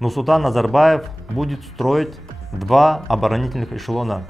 Нусултан Назарбаев будет строить два оборонительных эшелона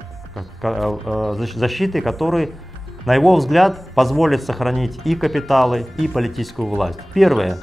э, защиты, которые, на его взгляд, позволят сохранить и капиталы, и политическую власть. Первое.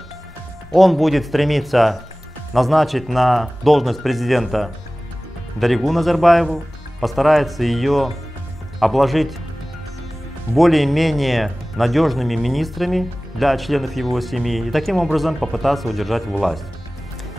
Он будет стремиться назначить на должность президента Даригу Назарбаеву, постарается ее обложить более-менее надежными министрами для членов его семьи и таким образом попытаться удержать власть.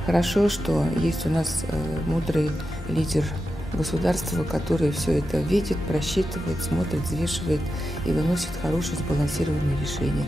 Хорошо, что есть у нас э, мудрый лидер государства, который все это видит, просчитывает, смотрит, взвешивает и выносит хорошие сбалансированные решения.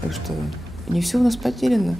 Так что не все у нас потеряно.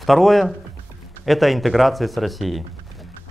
Второе – это интеграция с Россией.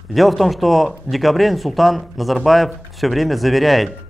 Дело в том, что в декабре Султан Назарбаев все время заверяет,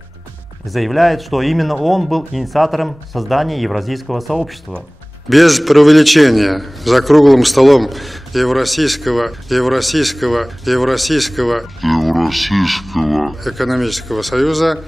заявляет, что именно он был инициатором создания Евразийского сообщества. Без преувеличения за круглым столом Евразийского, Евразийского, Евразийского, Евразийского экономического союза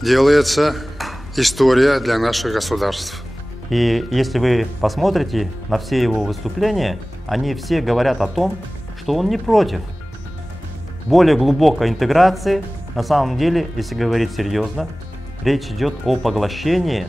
делается история для наших государств. И если вы посмотрите на все его выступления, они все говорят о том, что он не против более глубокой интеграции. На самом деле, если говорить серьезно, речь идет о поглощении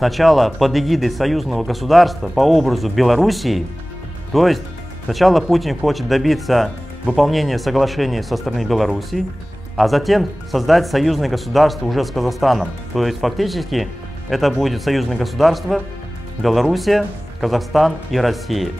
сначала под эгидой союзного государства по образу Белоруссии, то есть сначала Путин хочет добиться выполнения соглашения со стороны Белоруссии, а затем создать союзное государство уже с Казахстаном. То есть фактически это будет союзное государство Белоруссия, Казахстан и Россия.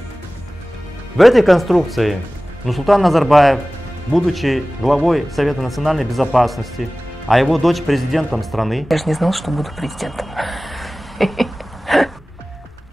В этой конструкции Нусултан Назарбаев, будучи главой Совета национальной безопасности, а его дочь президентом страны... Я же не знал, что буду президентом.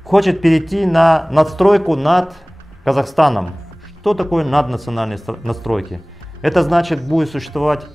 Хочет перейти на надстройку над Казахстаном. Что такое наднациональные настройки? Это значит, будет существовать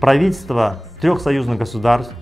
правительство трех союзных государств.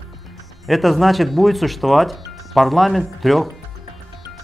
Это значит, будет существовать парламент трех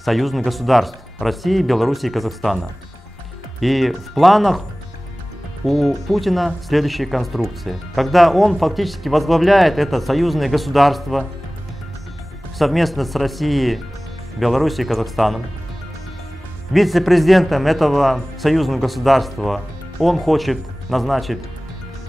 союзных государств России, Белоруссии и Казахстана. И в планах у Путина следующие конструкции. Когда он фактически возглавляет это союзное государство совместно с Россией, Белоруссией и Казахстаном, вице-президентом этого союзного государства он хочет назначить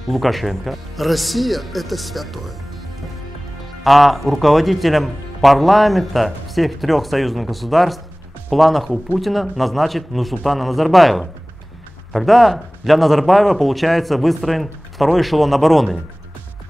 Лукашенко. Россия – это святое. А руководителем парламента всех трех союзных государств в планах у Путина назначить Нусултана Назарбаева. Тогда для Назарбаева получается выстроен второй эшелон обороны.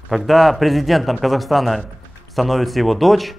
Когда президентом Казахстана становится его дочь.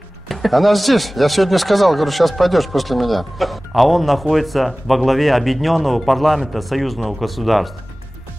Она здесь. Я сегодня сказал, говорю, сейчас пойдешь после меня. А он находится во главе объединенного парламента союзного государства.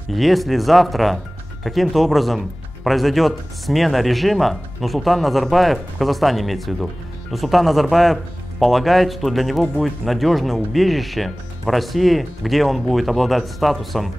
Если завтра каким-то образом произойдет смена режима, но Султан Назарбаев, в Казахстане имеется в виду, но Султан Назарбаев полагает, что для него будет надежное убежище в России, где он будет обладать статусом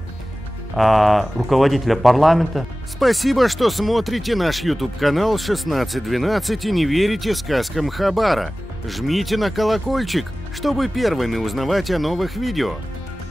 руководителя парламента. Спасибо, что смотрите наш YouTube-канал 1612 и не верите сказкам Хабара. Жмите на колокольчик, чтобы первыми узнавать о новых видео.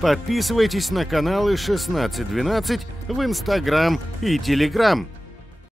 Подписывайтесь на каналы 1612 в Instagram и Telegram.